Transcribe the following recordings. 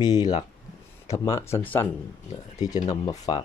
มีหลักธรรมะสั้นๆ ที่จะนำมาฝาก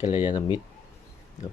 กัลยาณมิตร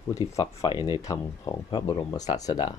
ผู้ที่ฝักใฝ่ในธรรมของพระบรมศาสดา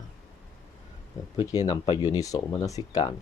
เพื่อที่จะนำไปโยนิโสมนสิการ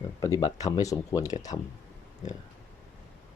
นปฏิบัติธรรมให้สมควรแก่ธรรม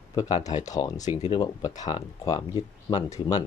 เพื่อการถ่ายถอนสิ่งที่เรียกว่าอุปทานความยึดมั่นถือมั่น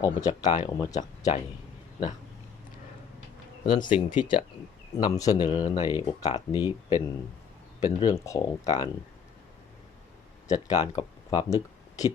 ออกมาจากกายออกมาจากใจนะเพราะนั้นสิ่งที่จะนำเสนอในโอกาสนี้เป็น เป็นเรื่องของการจัดการกับความนึกคิด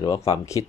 หรือว่าความคิด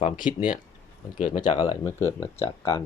ความคิดเนี้ยมันเกิดมาจากอะไร มันเกิดมาจากการ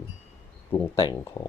ปรุงแต่งของ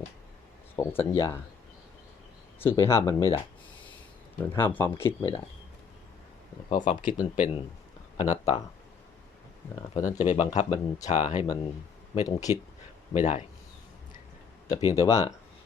ของสัญญา ซึ่งไปห้ามมันไม่ได้ มันห้ามความคิดไม่ได้ เพราะความคิดมันเป็นอนัตตา เพราะฉะนั้นจะไปบังคับบัญชาให้มันไม่ต้องคิดไม่ได้ แต่เพียงแต่ว่า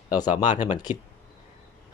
เราสามารถให้มันคิด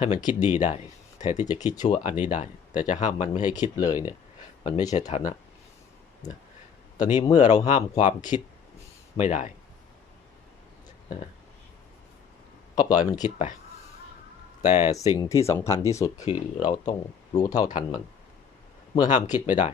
ให้มันคิดดีได้ แทนที่จะคิดชั่วอันนี้ได้ แต่จะห้ามมันไม่ให้คิดเลยเนี่ย มันไม่ใช่ฐานะนะตอนนี้เมื่อเราห้ามความคิดไม่ได้นะก็ปล่อยมันคิดไป แต่สิ่งที่สำคัญที่สุดคือเราต้องรู้เท่าทันมัน เมื่อห้ามคิดไม่ได้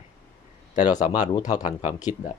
แต่เราสามารถรู้เท่าทันความคิดได้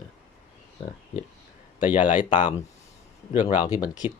นะนะแต่อย่าไหลาตามเรื่องราวที่มันคิด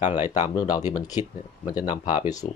การไหลาตามเรื่องราวที่มันคิดเนี่ยมันจะนำพาไปสู่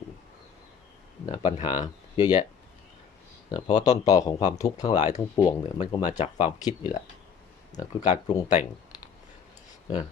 นะปัญหาเยอะแยะนะเพราะว่าต้นตอของความทุกข์ทั้งหลายทั้งปวงเนี่ยมันก็มาจากความคิดนี่แหละนะคือการปรุงแต่งนะ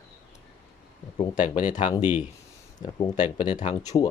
ปรุงแต่งไปในทางดีนะปรุงแต่งไปในทางชั่ว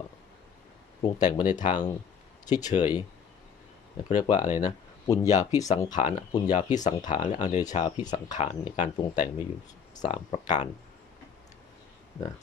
ปรุงแต่งไปในทางเฉยๆนะเขาเรียกว่าอะไรนะปุญญาพิสังขารปุญญาพิสังขารและอเนชาพิสังขารในการปรุงแต่งมีอยู่ 3 ประการนะ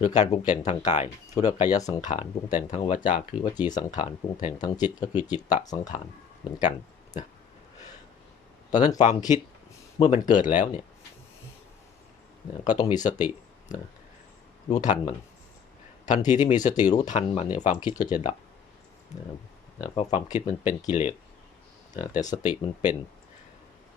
หรือการปรุงแต่งทางกายเรียกกายสังขารปรุงแต่งทางวาจาคือวจีสังขารปรุงแต่งทางจิตก็คือจิตตะสังขารเหมือนกันนะตอนนั้นความคิดเมื่อมันเกิดแล้วเนี่ยนะก็ต้องมีสตินะรู้ทันมัน ทันทีที่มีสติรู้ทันมันเนี่ยความคิดก็จะดับนะนะเพราะความคิดมันเป็นกิเลสนะแต่สติมันเป็น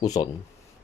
กุศล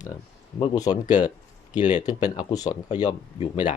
นะเมื่อกุศลเกิดกิเลสซึ่งเป็นอกุศลก็ย่อมอยู่ไม่ได้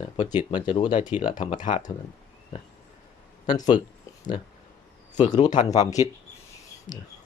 นะเพราะจิตมันจะรู้ได้ทีละธรรมธาตุเท่านั้นนะนั่นฝึกนะฝึกรู้ทันความคิด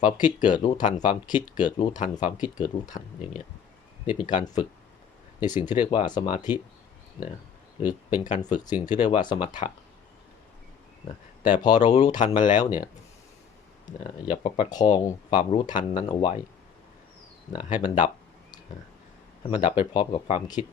ความคิดเกิดรู้ทันความคิดเกิดรู้ทันความคิดเกิดรู้ทันอย่างเงี้ยนี่เป็นการฝึกในสิ่งที่เรียกว่าสมาธินะหรือเป็นการฝึกสิ่งที่เรียกว่าสมถะนะแต่พอเรารู้ทันมันแล้วเนี่ยนะอย่าประคองความรู้ทันนั้นเอาไว้นะให้มันดับนะให้มันดับไปพร้อมกับความคิด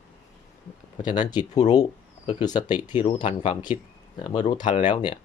เพราะฉะนั้นจิตผู้รู้ก็คือสติที่รู้ทันความคิดนะเมื่อรู้ทันแล้วเนี่ย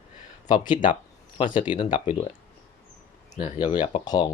ความคิดดับก็สตินั้นดับไปด้วยนะอย่าอย่าประคอง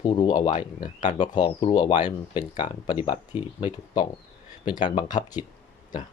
ผู้รู้เอาไว้นะการประคองผู้รู้เอาไว้มันเป็นการปฏิบัติที่ไม่ถูกต้อง เป็นการบังคับจิตนะ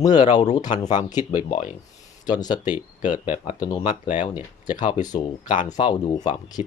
เมื่อเรารู้ทันความคิดบ่อยๆ จนสติเกิดแบบอัตโนมัติแล้วเนี่ยจะเข้าไปสู่การเฝ้าดูความคิด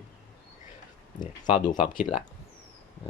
เนี่ยเฝ้าดูความคิดละ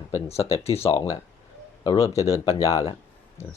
เป็นสเต็ปที่2แหล้ว เราเริ่มจะเดินปัญญาแล้ว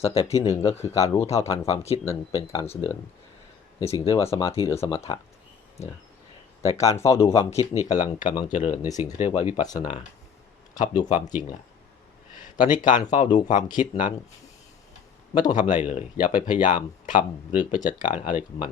สเต็ปที่ 1 ก็คือการรู้เท่าทันความคิดนั้นเป็นการเดิน ในสิ่งที่เรียกว่าสมาธิหรือสมถะนะแต่การเฝ้าดูความคิดนี่กำลังกำลังเจริญในสิ่งที่เรียกว่าวิปัสสนาขับดูความจริงละตอนนี้การเฝ้าดูความคิดนั้น ไม่ต้องทำอะไรเลย อย่าไปพยายามทำหรือไปจัดการอะไรกับมัน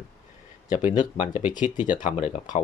จะไปนึกมันจะไปคิดที่จะทำอะไรกับเขา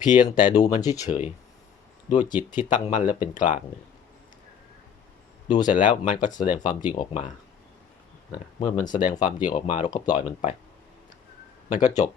เพียงแต่ดูมันเฉยๆด้วยจิตที่ตั้งมั่นและเป็นกลางเลย ดูเสร็จแล้วมันก็แสดงความจริงออกมานะเมื่อมันแสดงความจริงออกมาเราก็ปล่อยมันไป มันก็จบ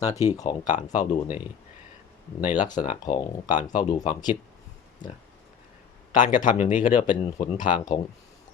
หน้าที่ของการเฝ้าดูในในลักษณะของการเฝ้าดูความคิดนะการกระทำอย่างนี้ก็เรียกเป็นหนทางของ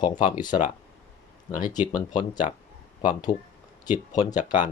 ของความอิสระนะให้จิตมันพ้นจากความทุกข์จิตพ้นจากการ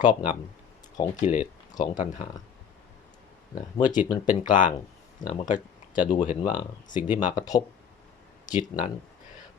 ครอบงำของกิเลสของตัณหานะเมื่อจิตมันเป็นกลางนะมันก็จะดูเห็นว่าสิ่งที่มากระทบ จิตนั้น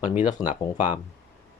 มันมีลักษณะของความ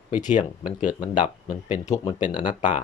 ไม่เที่ยง มันเกิดมันดับ มันเป็นทุกข์ มันเป็นอนัตตา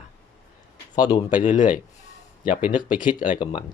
เฝ้าดูมันไปเรื่อยๆ อย่าไปนึกไปคิดอะไรกับมัน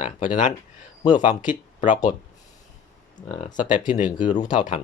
นะเพราะฉะนั้นเมื่อความคิดปรากฏสเต็ปที่ 1 คือรู้เท่าทัน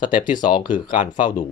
สเต็ปที่ 2 คือการเฝ้าดู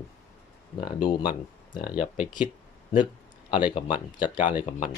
นะดูมันนะอย่าไปคิดนึกอะไรกับมัน จัดการอะไรกับมัน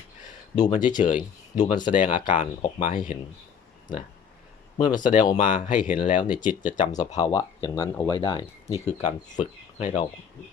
ดูมันเฉยๆดูมันแสดงอาการออกมาให้เห็นนะ เมื่อมันแสดงออกมาให้เห็นแล้วเนี่ยจิตจะจำสภาวะอย่างนั้นเอาไว้ได้ นี่คือการฝึกให้เรา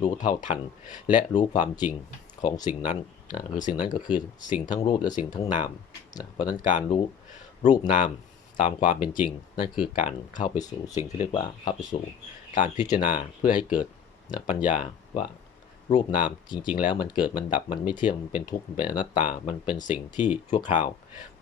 รู้เท่าทัน และรู้ความจริงของสิ่งนั้นนะคือสิ่งนั้นก็คือสิ่งทั้งรูปและสิ่งทั้งนามนะเพราะฉะนั้นการรู้รูปนามตามความเป็นจริง นั่นคือการเข้าไปสู่สิ่งที่เรียกว่าเข้าไปสู่ การพิจารณาเพื่อให้เกิดนะปัญญาว่ารูปนามจริง ๆ แล้วมันเกิดมันดับมันไม่เที่ยงมันเป็นทุกข์มันเป็นอนัตตา มันเป็นสิ่งที่ชั่วคราว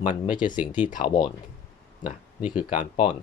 มันไม่ใช่สิ่งที่ถาวร นะนี่คือการป้อน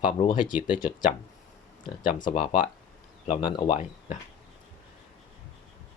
ความรู้ให้จิตได้จดจำนะจำสภาวะเหล่านั้นเอาไว้นะ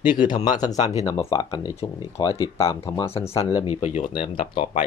นี่คือธรรมะสั้นๆที่นำมาฝากกันในช่วงนี้ ขอให้ติดตามธรรมะสั้นๆ และมีประโยชน์ในลำดับต่อไป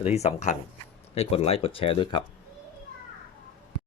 และที่สำคัญให้กดไลค์กดแชร์ด้วยครับ